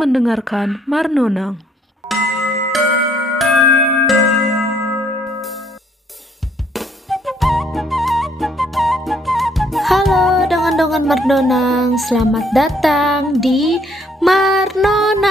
mendengarkan Marnonang. Halo dongan-dongan Marnonang, selamat datang di Marnonang.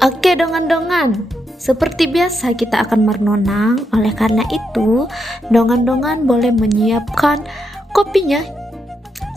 Oke dongan-dongan, seperti biasa kita akan Marnonang. Oleh karena itu, dongan-dongan boleh menyiapkan kopinya.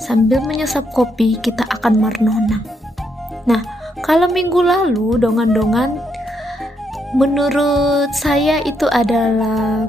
Sambil menyesap kopi, kita akan Marnonang. Nah, kalau minggu lalu dongan-dongan menurut saya itu adalah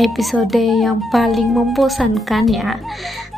episode yang paling membosankan ya.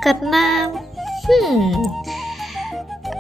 Karena hmm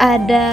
ada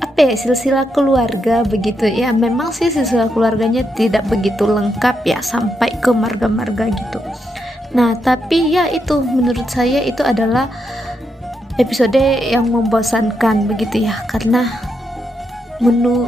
apa ya silsilah keluarga begitu ya. Memang sih silsilah keluarganya tidak begitu lengkap ya sampai ke marga-marga gitu nah tapi ya itu menurut saya itu adalah episode yang membosankan begitu ya karena menu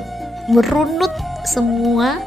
merunut semua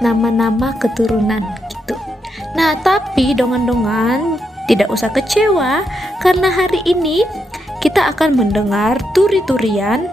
nama-nama keturunan gitu. Nah, tapi dongan-dongan tidak usah kecewa karena hari ini kita akan mendengar turi-turian.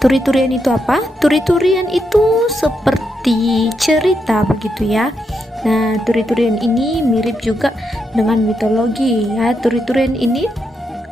Turi-turian itu apa? Turi-turian itu seperti cerita begitu ya. Nah, turi-turian ini mirip juga dengan mitologi ya. Turi-turian ini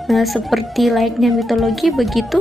nah, seperti layaknya mitologi begitu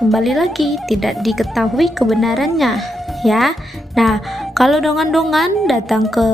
kembali lagi tidak diketahui kebenarannya ya. Nah, kalau dongan-dongan datang ke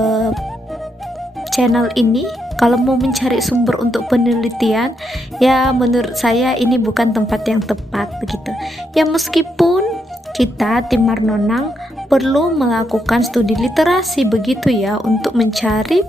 channel ini kalau mau mencari sumber untuk penelitian ya menurut saya ini bukan tempat yang tepat begitu. Ya meskipun kita tim Marnonang perlu melakukan studi literasi begitu ya untuk mencari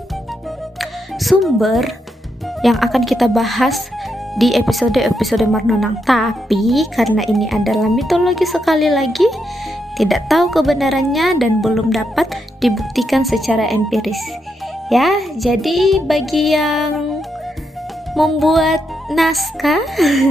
sumber yang akan kita bahas di episode-episode Marnonang. Tapi karena ini adalah mitologi sekali lagi, tidak tahu kebenarannya dan belum dapat dibuktikan secara empiris. Ya, jadi bagi yang membuat naskah,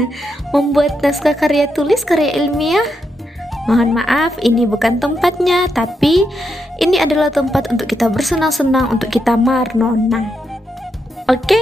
membuat naskah karya tulis, karya ilmiah, mohon maaf ini bukan tempatnya, tapi ini adalah tempat untuk kita bersenang-senang, untuk kita marnonang. Oke,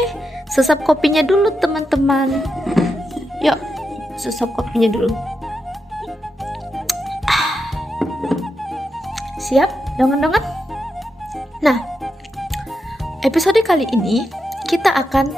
sesap kopinya dulu teman-teman. Yuk, sesap kopinya dulu. Siap, dongan-dongan? Nah, episode kali ini kita akan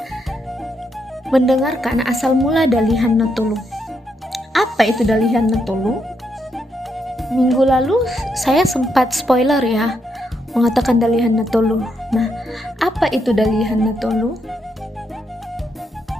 mendengarkan asal mula Dalihan Natulu. Apa itu Dalihan Natulu? Minggu lalu saya sempat spoiler ya, mengatakan Dalihan Natulu. Nah, apa itu Dalihan Natulu?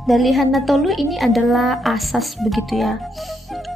Dalihan Natolu ini adalah asas begitu ya,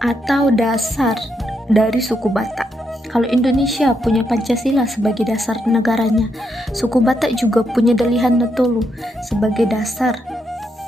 atau dasar dari suku Batak. Kalau Indonesia punya Pancasila sebagai dasar negaranya, suku Batak juga punya Dalihan Natolu sebagai dasar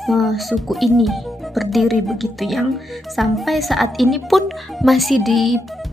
uh, suku ini berdiri begitu yang sampai saat ini pun masih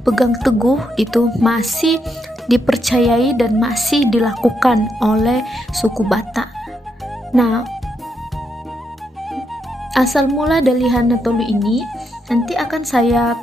dipegang teguh itu masih dipercayai dan masih dilakukan oleh suku Batak. Nah, asal mula Dalihan Natolu ini nanti akan saya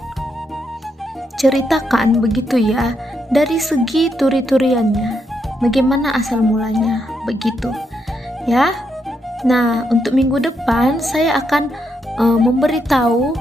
ceritakan begitu ya dari segi turi-turiannya. Bagaimana asal mulanya? Begitu ya. Nah untuk minggu depan saya akan uh, memberitahu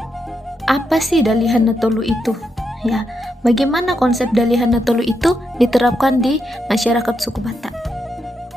apa sih dalihan natolu itu ya bagaimana konsep dalihan natolu itu diterapkan di masyarakat suku Batak?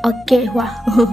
Oke wah.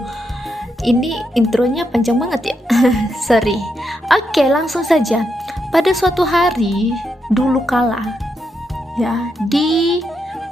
Ini intronya panjang banget ya. Sorry. Oke langsung saja. Pada suatu hari dulu kala ya di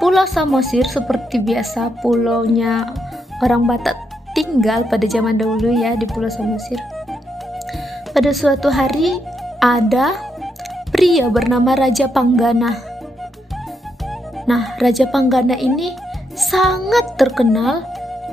Pulau Samosir seperti biasa pulaunya orang Batak tinggal pada zaman dahulu ya di Pulau Samosir. Pada suatu hari ada pria bernama Raja Panggana. Nah, Raja Panggana ini sangat terkenal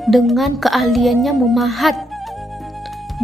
dengan keahliannya memahat.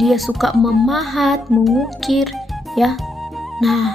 Dia suka memahat, mengukir, ya. Nah,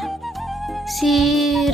si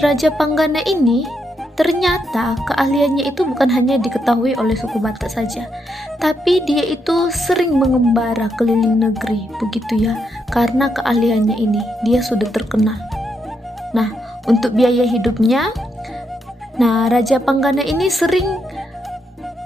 Raja Panggana ini ternyata keahliannya itu bukan hanya diketahui oleh suku Batak saja, tapi dia itu sering mengembara keliling negeri, begitu ya, karena keahliannya ini dia sudah terkenal. Nah, untuk biaya hidupnya, nah Raja Panggana ini sering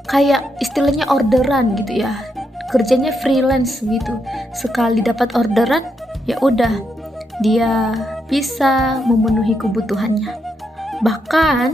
kayak istilahnya orderan gitu ya, kerjanya freelance gitu. Sekali dapat orderan, ya udah dia bisa memenuhi kebutuhannya. Bahkan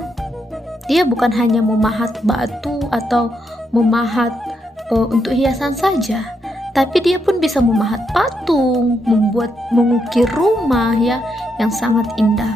dia bukan hanya memahat batu atau memahat uh, untuk hiasan saja, tapi dia pun bisa memahat patung, membuat mengukir rumah ya yang sangat indah.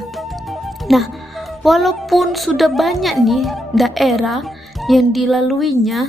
Nah, walaupun sudah banyak nih daerah yang dilaluinya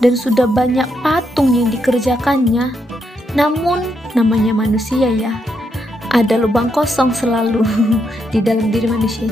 dan sudah banyak patung yang dikerjakannya, namun namanya manusia ya, ada lubang kosong selalu di dalam diri manusia.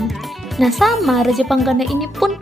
Nah, sama Raja Panggana ini pun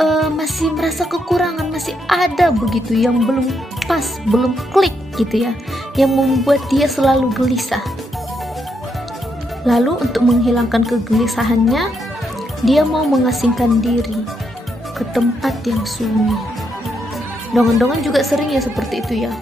uh, masih merasa kekurangan, masih ada begitu yang belum pas, belum klik gitu ya, yang membuat dia selalu gelisah. Lalu untuk menghilangkan kegelisahannya, dia mau mengasingkan diri ke tempat yang sunyi. Dongan-dongan juga sering ya seperti itu ya.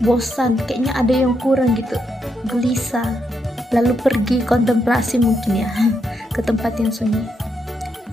Bosan, kayaknya ada yang kurang gitu gelisah, lalu pergi kontemplasi mungkin ya ke tempat yang sunyi.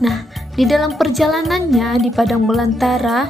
Nah, di dalam perjalanannya di padang belantara,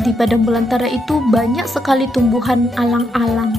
di padang belantara itu banyak sekali tumbuhan alang-alang.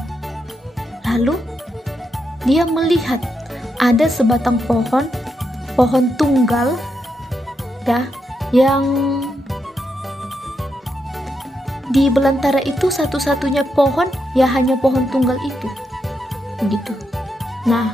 Lalu dia melihat ada sebatang pohon, pohon tunggal, ya, yang di belantara itu satu-satunya pohon ya hanya pohon tunggal itu begitu. Nah,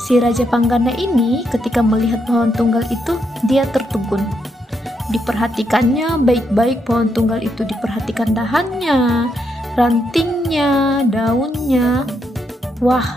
si Raja Panggana ini ketika melihat pohon tunggal itu, dia tertegun. Diperhatikannya baik-baik pohon tunggal itu, diperhatikan dahannya, rantingnya, daunnya. Wah,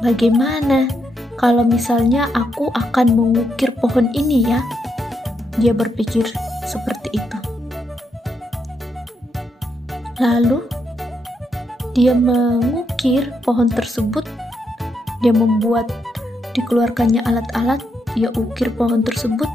bagaimana kalau misalnya aku akan mengukir pohon ini ya? Dia berpikir seperti itu. Lalu dia mengukir pohon tersebut, dia membuat dikeluarkannya alat-alat, dia ukir pohon tersebut,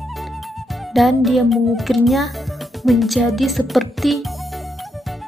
dan dia mengukirnya menjadi seperti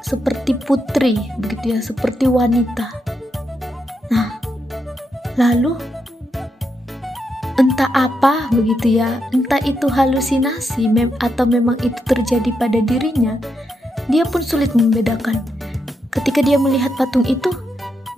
seperti putri, begitu ya, seperti wanita. Nah, lalu entah apa begitu ya, entah itu halusinasi mem atau memang itu terjadi pada dirinya, dia pun sulit membedakan ketika dia melihat patung itu,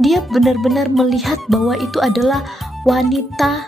dia benar-benar melihat bahwa itu adalah wanita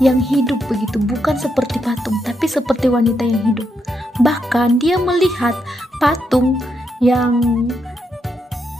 yang hidup begitu, bukan seperti patung, tapi seperti wanita yang hidup. Bahkan dia melihat patung yang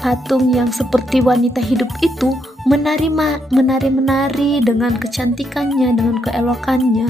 patung yang seperti wanita hidup itu menari menari menari dengan kecantikannya, dengan keelokannya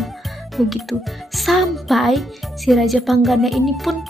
begitu. Sampai si Raja Panggana ini pun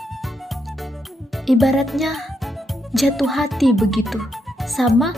ibaratnya jatuh hati begitu sama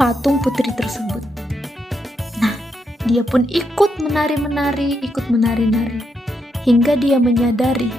patung putri tersebut. Dia pun ikut menari-menari, ikut menari-nari, hingga dia menyadari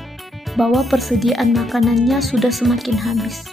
bahwa persediaan makanannya sudah semakin habis.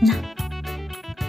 Nah,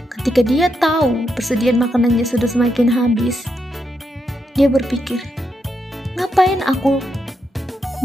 ketika dia tahu persediaan makanannya sudah semakin habis, dia berpikir, "Ngapain aku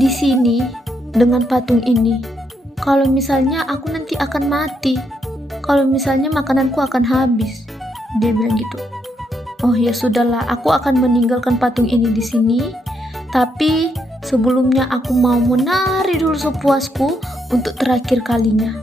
di sini dengan patung ini?" kalau misalnya aku nanti akan mati kalau misalnya makananku akan habis dia bilang gitu oh ya sudahlah aku akan meninggalkan patung ini di sini. Tapi sebelumnya aku mau menari dulu sepuasku untuk terakhir kalinya.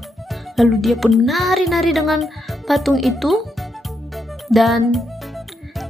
Lalu dia pun nari-nari dengan patung itu dan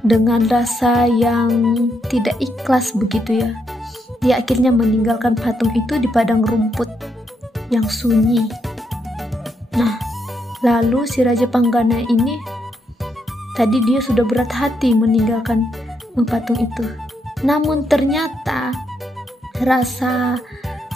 dengan rasa yang tidak ikhlas begitu ya. Dia akhirnya meninggalkan patung itu di padang rumput yang sunyi. Nah, lalu si Raja Panggana ini tadi dia sudah berat hati meninggalkan patung itu. Namun ternyata rasa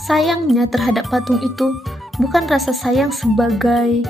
sayangnya terhadap patung itu bukan rasa sayang sebagai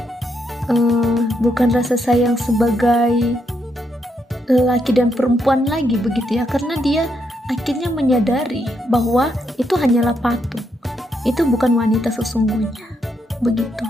uh, bukan rasa sayang sebagai laki dan perempuan lagi begitu ya karena dia akhirnya menyadari bahwa itu hanyalah patung itu bukan wanita sesungguhnya. Begitu.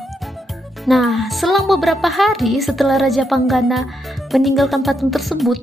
Nah, selang beberapa hari setelah Raja Panggana meninggalkan patung tersebut,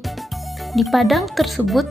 di padang tersebut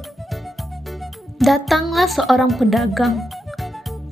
datanglah seorang pedagang,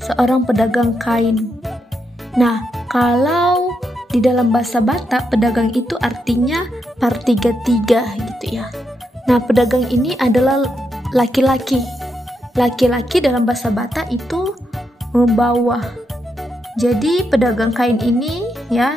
seorang pedagang kain. Nah, kalau di dalam bahasa Batak, pedagang itu artinya partiga-tiga gitu ya. Nah, pedagang ini adalah laki-laki. Laki-laki dalam bahasa Batak itu membawa. Jadi pedagang kain ini ya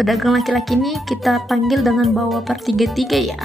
pedagang laki-laki ini kita panggil dengan bawa per tiga-tiga ya.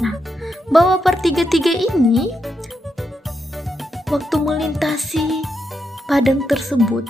Nah, bawa per tiga-tiga ini waktu melintasi padang tersebut,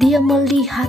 dia melihat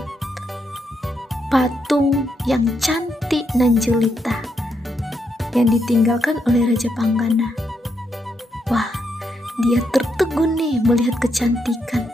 patung yang cantik dan jelita yang ditinggalkan oleh Raja Panggana. Wah, dia tertegun nih melihat kecantikan.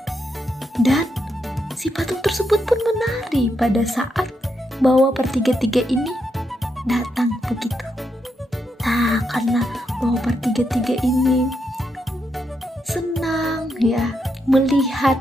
Dan si patung tersebut pun menari pada saat bawa pertiga-tiga ini datang begitu. Nah, karena bawa pertiga-tiga ini senang ya melihat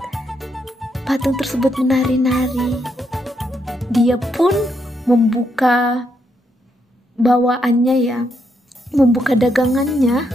patung tersebut menari-nari. Dia pun membuka bawaannya ya, membuka dagangannya.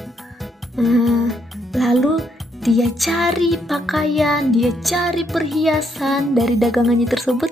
Nah, lalu dia cari pakaian, dia cari perhiasan dari dagangannya tersebut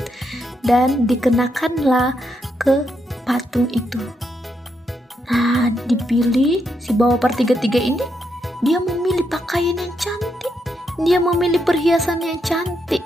dan dikenakanlah ke patung itu. Nah, dipilih si bawa per tiga-tiga ini, dia memilih pakaian yang cantik, dia memilih perhiasan yang cantik,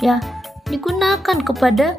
ya digunakan kepada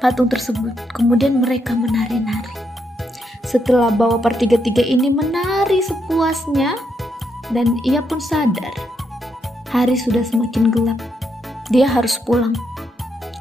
patung tersebut. Kemudian mereka menari-nari. Setelah bawa per tiga-tiga ini menari sepuasnya, dan ia pun sadar Hari sudah semakin gelap. Dia harus pulang.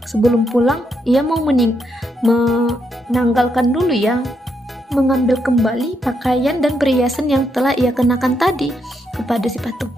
Sebelum pulang, ia mau mening menanggalkan dulu ya, mengambil kembali pakaian dan perhiasan yang telah ia kenakan tadi kepada si patung.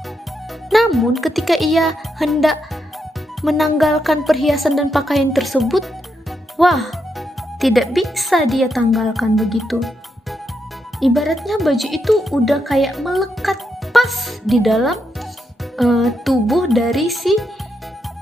Namun, ketika ia hendak menanggalkan perhiasan dan pakaian tersebut, wah, tidak bisa dia tanggalkan begitu. Ibaratnya baju itu udah kayak melekat pas di dalam uh, tubuh dari si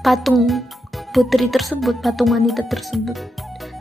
patung putri tersebut, patung wanita tersebut.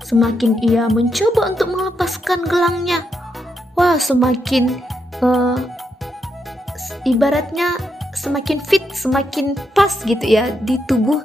Semakin ia mencoba untuk melepaskan gelangnya, wah semakin uh, ibaratnya semakin fit, semakin pas gitu ya di tubuh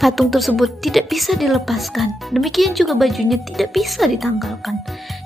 patung tersebut tidak bisa dilepaskan. Demikian juga bajunya tidak bisa ditanggalkan.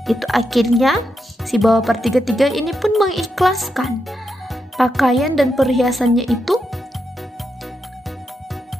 Itu akhirnya si bawa per tiga tiga ini pun mengikhlaskan pakaian dan perhiasannya itu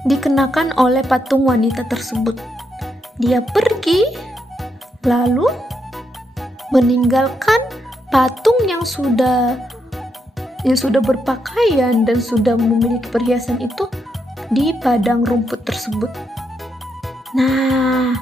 dikenakan oleh patung wanita tersebut. Dia pergi, lalu meninggalkan patung yang sudah yang sudah berpakaian dan sudah memiliki perhiasan itu di padang rumput tersebut. Nah,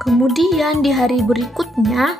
kemudian di hari berikutnya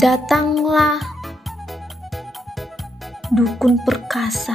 datanglah dukun perkasa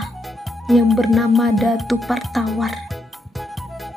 yang bernama Datu Partawar.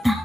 Nah,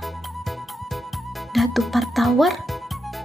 Datu Partawar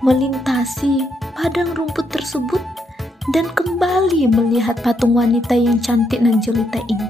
melintasi padang rumput tersebut dan kembali melihat patung wanita yang cantik dan jelita ini.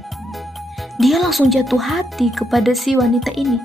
Dia langsung jatuh hati kepada si wanita ini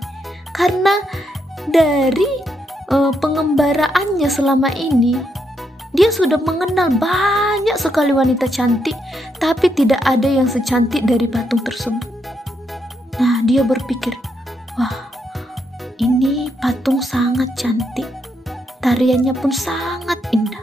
karena dari uh, pengembaraannya selama ini dia sudah mengenal banyak sekali wanita cantik, tapi tidak ada yang secantik dari patung tersebut. Nah, dia berpikir, "Wah, ini patung sangat cantik. Tariannya pun sangat indah.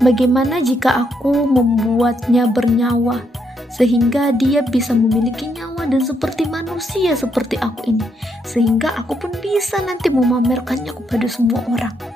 Bagaimana jika aku membuatnya bernyawa sehingga dia bisa memiliki nyawa dan seperti manusia seperti aku ini, sehingga aku pun bisa nanti memamerkannya kepada semua orang?"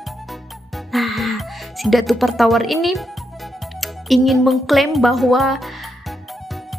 Si Datu Partawar ini ingin mengklaim bahwa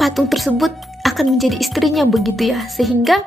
patung tersebut akan menjadi istrinya begitu ya, sehingga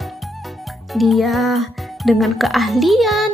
dia dengan keahlian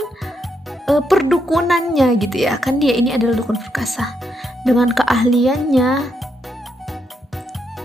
uh, perdukunannya gitu ya, kan dia ini adalah dukun perkasa. Dengan keahliannya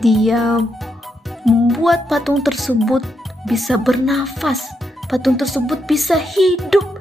dia membuat patung tersebut bisa bernafas, patung tersebut bisa hidup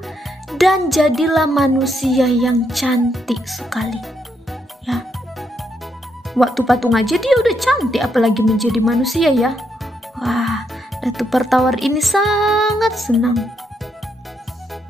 dan jadilah manusia yang cantik sekali. Ya. Waktu patung aja dia udah cantik apalagi menjadi manusia ya. Wah, Datu Pertawar ini sangat senang.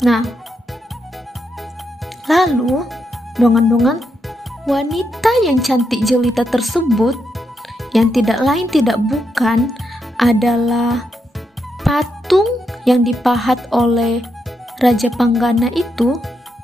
Nah, lalu dongan-dongan wanita yang cantik jelita tersebut yang tidak lain tidak bukan adalah patung yang dipahat oleh Raja Panggana itu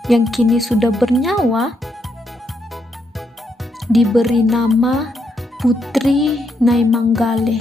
yang kini sudah bernyawa diberi nama Putri Naimanggale.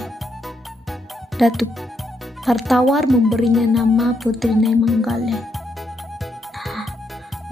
Datuk Hartawar memberinya nama Putri Naimanggale.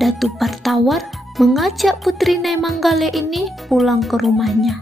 Datu Partawar mengajak Putri Nemanggale ini pulang ke rumahnya.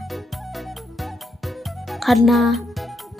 Karena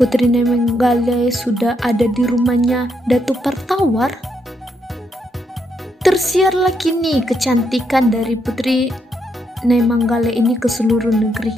Putri Nemanggale sudah ada di rumahnya Datu Partawar, tersiarlah kini kecantikan dari Putri Nemanggale ini ke seluruh negeri.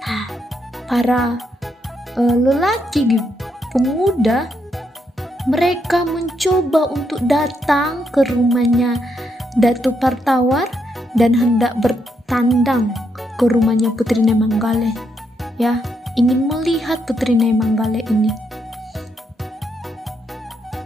Nah, para uh, lelaki pemuda mereka mencoba untuk datang ke rumahnya Datu Partawar dan hendak bertandang ke rumahnya Putri Nemanggale. Ya, ingin melihat Putri Nemanggale ini.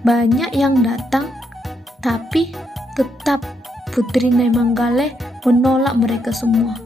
Banyak yang datang, tapi tetap Putri Nemanggale menolak mereka semua.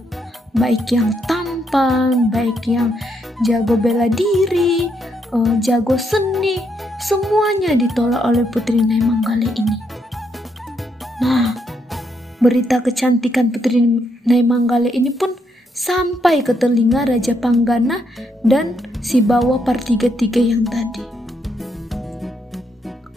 Baik yang tampan, baik yang jago bela diri, uh, jago seni, semuanya ditolak oleh Putri Naimanggale ini. Nah, berita kecantikan Putri Naimanggale ini pun sampai ke telinga Raja Panggana dan si bawa partiga-tiga yang tadi.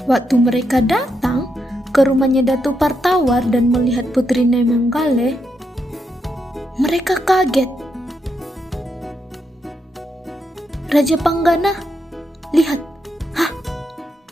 Waktu mereka datang ke rumahnya Datu Partawar dan melihat Putri Naimanggale, mereka kaget. Raja Panggana, lihat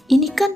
ini kan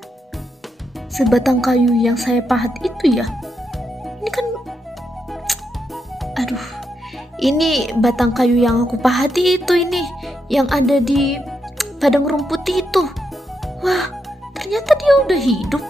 sebatang kayu yang saya pahat itu ya? Ini kan aduh ini batang kayu yang aku pahati itu ini yang ada di padang rumput itu. Wah ternyata dia udah hidup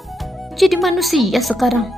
jadi manusia sekarang.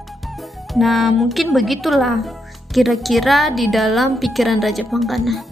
Nah mungkin begitulah kira-kira di dalam pikiran Raja Panggana.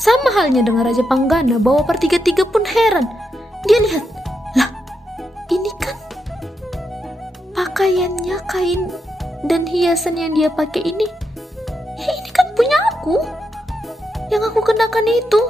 Sama halnya dengan Raja Panggana bahwa pertiga-tiga pun heran. Dia lihat pakaiannya kain dan hiasan yang dia pakai ini. Ya ini kan punya aku yang aku kenakan itu.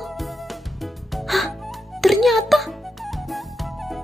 Hah ternyata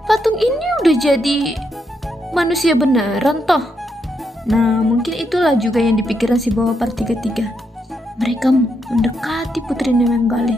patung ini udah jadi manusia beneran toh nah mungkin itulah juga yang dipikiran si bawa part 33 mereka mendekati Putri Nemanggale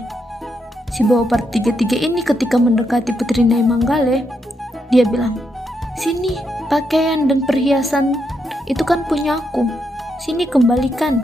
si bawa part 33 ini ketika mendekati Putri Nemanggale dia bilang sini Pakaian dan perhiasan itu kan punya aku. Sini kembalikan,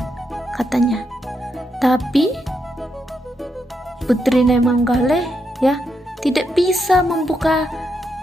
katanya. Tapi Putri Nemanggale ya tidak bisa membuka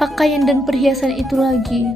pakaian dan perhiasan itu lagi.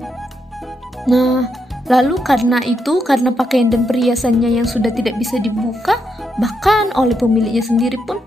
Nah, lalu karena itu, karena pakaian dan perhiasannya yang sudah tidak bisa dibuka, bahkan oleh pemiliknya sendiri pun,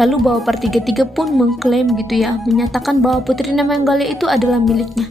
lalu bahwa per tiga pun mengklaim gitu ya, menyatakan bahwa Putri Nemanggale itu adalah miliknya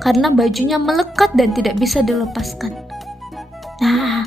karena bajunya melekat dan tidak bisa dilepaskan. Nah,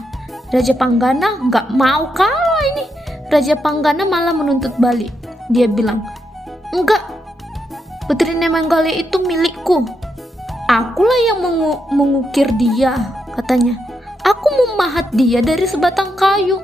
Raja Panggana nggak mau kalah ini. Raja Panggana malah menuntut balik. Dia bilang, enggak, Putri Nemanggale itu milikku. Akulah yang mengu mengukir dia, katanya. Aku memahat dia dari sebatang kayu.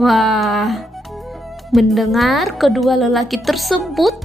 Wah, mendengar kedua lelaki tersebut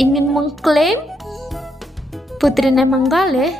ingin mengklaim Putri Nemanggale,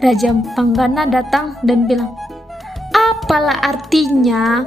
Raja Panggana datang dan bilang, "Apalah artinya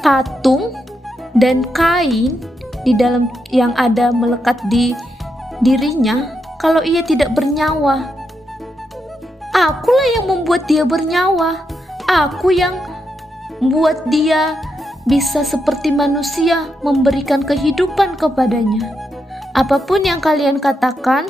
patung dan kain di dalam yang ada melekat di dirinya kalau ia tidak bernyawa? Akulah yang membuat dia bernyawa. Aku yang membuat dia bisa seperti manusia memberikan kehidupan kepadanya. Apa pun yang kalian katakan,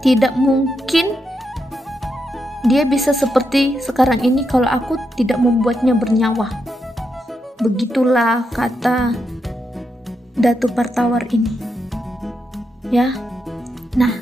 tidak mungkin dia bisa seperti sekarang ini kalau aku tidak membuatnya bernyawa. Begitulah kata Datu Partawar ini. Ya. Nah,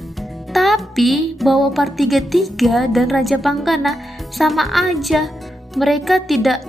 tapi bahwa Partiga Tiga dan Raja Panggana sama aja. Mereka tidak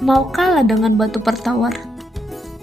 mau kalah dengan Batu Pertawar.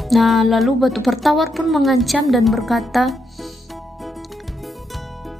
Nah, lalu Batu Pertawar pun mengancam dan berkata,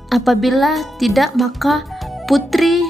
Apabila tidak, maka putri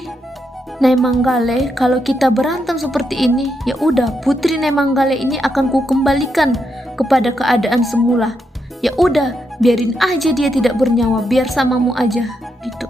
Naimanggale, kalau kita berantem seperti ini, ya udah putri Naimanggale ini akan ku kembalikan kepada keadaan semula. Ya udah, biarin aja dia tidak bernyawa, biar samamu aja gitu.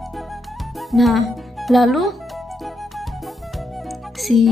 Nah, lalu si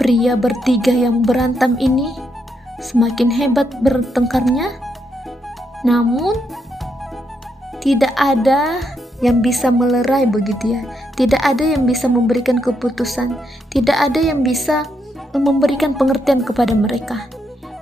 pria bertiga yang berantem ini semakin hebat bertengkarnya. Namun tidak ada yang bisa melerai begitu ya. Tidak ada yang bisa memberikan keputusan, tidak ada yang bisa memberikan pengertian kepada mereka.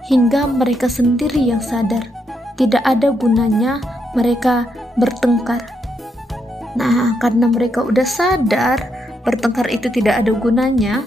Hingga mereka sendiri yang sadar, tidak ada gunanya mereka bertengkar. Nah, karena mereka udah sadar bertengkar itu tidak ada gunanya,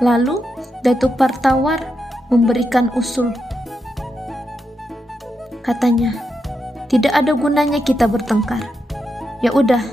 lalu Datuk Partawar memberikan usul. Katanya, tidak ada gunanya kita bertengkar. Ya udah,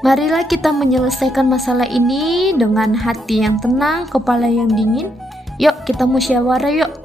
marilah kita menyelesaikan masalah ini dengan hati yang tenang, kepala yang dingin. Yuk, kita musyawarah yuk.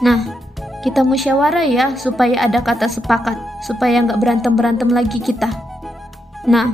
Nah, kita musyawarah ya supaya ada kata sepakat, supaya nggak berantem-berantem lagi kita. Nah,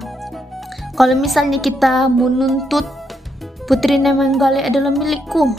kalau misalnya kita menuntut Putri Nemenggale adalah milikku,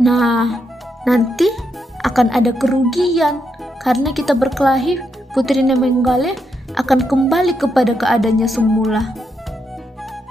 nah nanti akan ada kerugian karena kita berkelahi Putri Nemenggale akan kembali kepada keadaannya semula,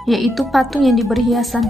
yaitu patung yang diberi hiasan.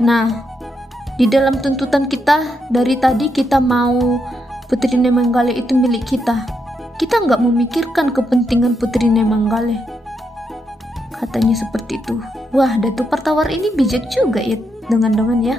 Nah, di dalam tuntutan kita dari tadi kita mau Putri Nemenggale itu milik kita. Kita nggak memikirkan kepentingan Putri Nemenggale. Katanya seperti itu. Wah, Datu Partawar ini bijak juga ya dengan-dengan ya.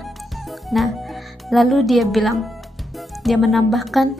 Nah, lalu dia bilang, dia menambahkan,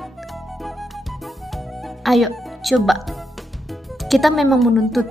ayo Coba, kita memang menuntut,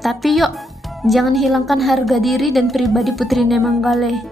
tapi yuk, jangan hilangkan harga diri dan pribadi Putri Nemanggale,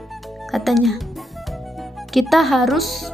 katanya. Kita harus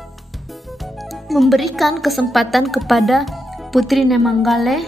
memberikan kesempatan kepada Putri Nemanggale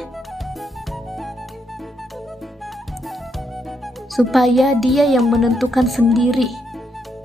supaya dia yang menentukan sendiri,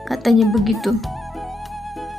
katanya begitu.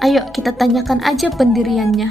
Ayo kita tanyakan aja pendiriannya.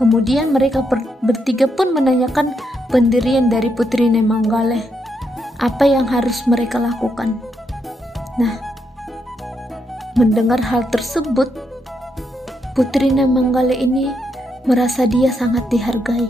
Kemudian mereka bertiga pun menanyakan pendirian dari Putri Nemanggale. Apa yang harus mereka lakukan? Nah, mendengar hal tersebut, Putri Nemanggale ini merasa dia sangat dihargai.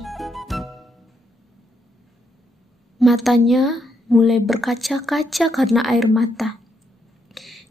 Matanya mulai berkaca-kaca karena air mata.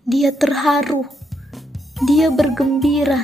Dia terharu, dia bergembira.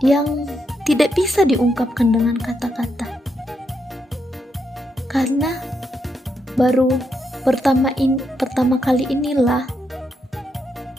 Yang tidak bisa diungkapkan dengan kata-kata. Karena baru pertama in, pertama kali inilah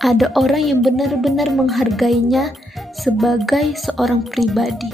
ada orang yang benar-benar menghargainya sebagai seorang pribadi.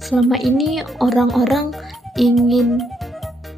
Selama ini orang-orang ingin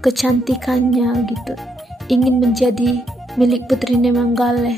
kecantikannya gitu, ingin menjadi milik Putri Nemanggale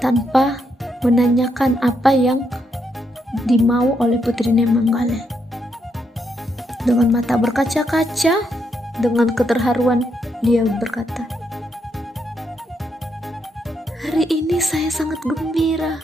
tanpa menanyakan apa yang dimau oleh Putri Nemanggale. Dengan mata berkaca-kaca, dengan keterharuan, dia berkata, saya sangat gembira.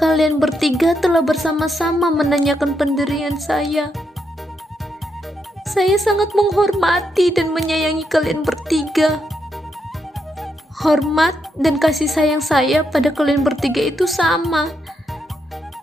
Kalian bertiga telah bersama-sama menanyakan pendirian saya. Saya sangat menghormati dan menyayangi kalian bertiga. Hormat dan kasih sayang saya pada kalian bertiga itu sama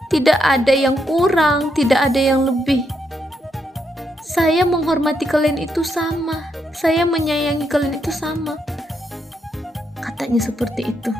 tidak ada yang kurang, tidak ada yang lebih. Saya menghormati kalian itu sama. Saya menyayangi kalian itu sama. Katanya seperti itu.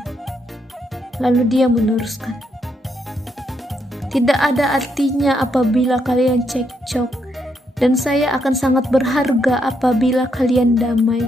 Lalu dia meneruskan. Tidak ada artinya apabila kalian cekcok dan saya akan sangat berharga apabila kalian damai.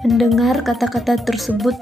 Mendengar kata-kata tersebut,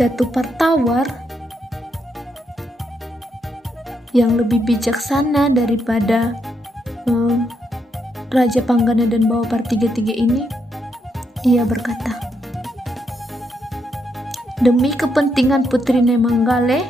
Datu Partawar yang lebih bijaksana daripada um, Raja Panggana dan Bawa Tiga-Tiga ini, ia berkata, Demi kepentingan Putri Nemanggale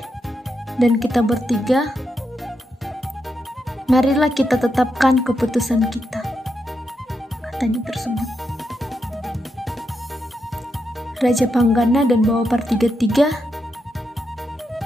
dan kita bertiga, marilah kita tetapkan keputusan kita. Katanya tersebut. Raja Panggana dan Bawa Tiga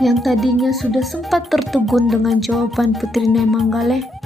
yang tadinya sudah sempat tertegun dengan jawaban Putri Nemanggale,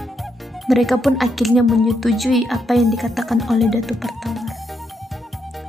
mereka pun akhirnya menyetujui apa yang dikatakan oleh Datu Pertawar.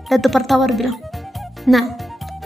Datu Pertawar bilang, Nah,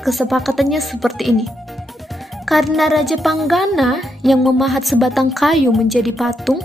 kesepakatannya seperti ini. Karena Raja Panggana yang memahat sebatang kayu menjadi patung,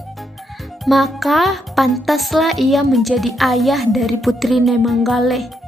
maka pantaslah ia menjadi ayah dari Putri Nemanggale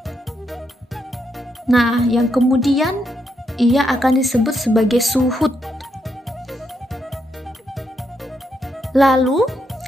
Nah, yang kemudian ia akan disebut sebagai suhud. Lalu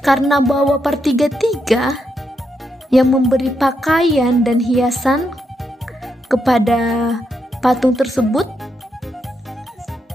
karena bawa par tiga tiga yang memberi pakaian dan hiasan kepada patung tersebut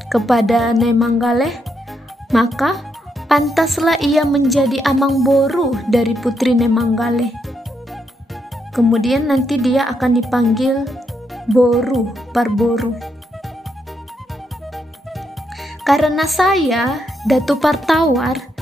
kepada Nemanggale maka pantaslah ia menjadi amang boru dari putri Nemanggale kemudian nanti dia akan dipanggil Boru Parboru. Karena saya Datu Partawar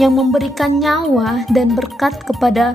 yang memberikan nyawa dan berkat kepada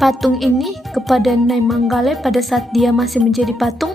patung ini kepada Nai Manggale pada saat dia masih menjadi patung,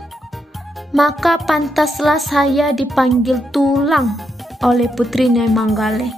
maka pantaslah saya dipanggil tulang oleh putri Nai Manggale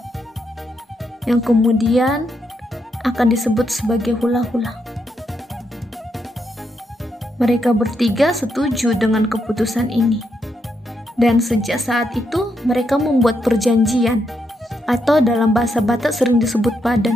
yang kemudian akan disebut sebagai hula-hula. Mereka bertiga setuju dengan keputusan ini. Dan sejak saat itu mereka membuat perjanjian atau dalam bahasa Batak sering disebut padan.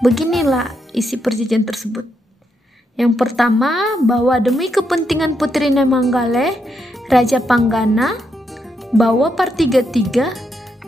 Beginilah isi perjanjian tersebut. Yang pertama, bahwa demi kepentingan Putri Nemanggale, Raja Panggana, bahwa Partiga-tiga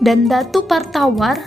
dan Datu Partawar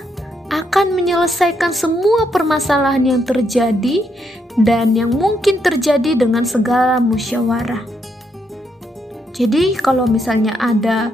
akan menyelesaikan semua permasalahan yang terjadi dan yang mungkin terjadi dengan segala musyawarah. Jadi kalau misalnya ada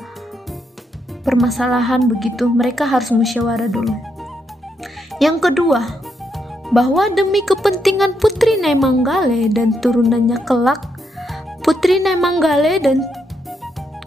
permasalahan begitu, mereka harus musyawarah dulu. Yang kedua, bahwa demi kepentingan Putri Naimanggale dan turunannya kelak, Putri Naimanggale dan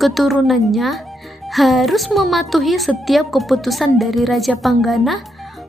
keturunannya harus mematuhi setiap keputusan dari Raja Panggana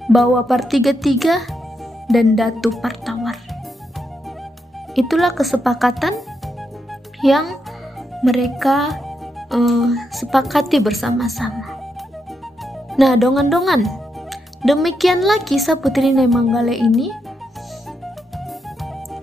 bahwa Partiga-tiga dan Datu Partawar. Itulah kesepakatan yang mereka uh, sepakati bersama-sama. Nah, dongan-dongan, demikianlah kisah Putri Nemanggale ini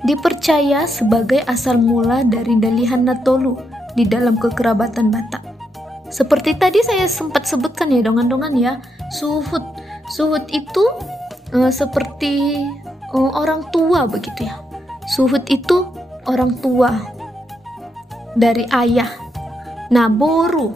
dipercaya sebagai asal mula dari Dalihan Natolu di dalam kekerabatan Batak. Seperti tadi saya sempat sebutkan ya dongan-dongan ya, suhut. Suhut itu uh, seperti uh, orang tua begitu ya. Suhut itu orang tua dari ayah. Nah, boru.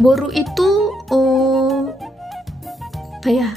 Boru itu apa ya?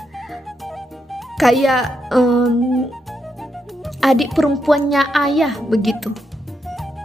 Kayak um, adik perempuannya ayah begitu.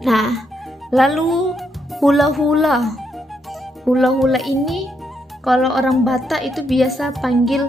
Nah, lalu hula-hula. Hula-hula ini kalau orang Batak itu biasa panggil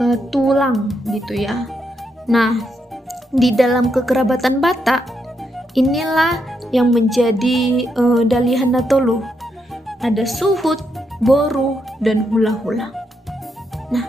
uh, tulang gitu ya. Nah, di dalam kekerabatan Batak inilah yang menjadi uh, dalihan Natolu. Ada suhut, boru, dan hula-hula. Nah,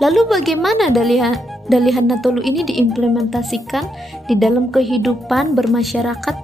lalu bagaimana dalihan dalihan Natolu ini diimplementasikan di dalam kehidupan bermasyarakat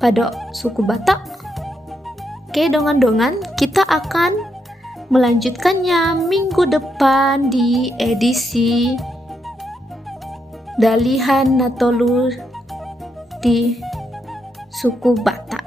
pada suku Batak? Oke, dongan-dongan, kita akan melanjutkannya minggu depan di edisi Dalihan Natolu di suku Batak.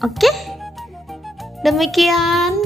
Oke? Demikian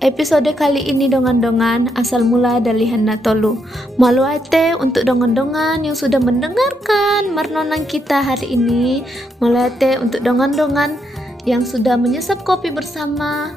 episode kali ini dongan-dongan asal mula dari Hana Tolu. Malu ate untuk dongan-dongan yang sudah mendengarkan marnonang kita hari ini. Malu ate untuk dongan-dongan yang sudah menyesap kopi bersama.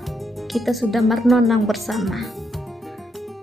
Kita sudah marnonang bersama.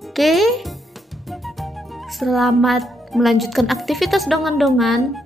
Oke? Selamat melanjutkan aktivitas dongan-dongan.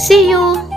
See you.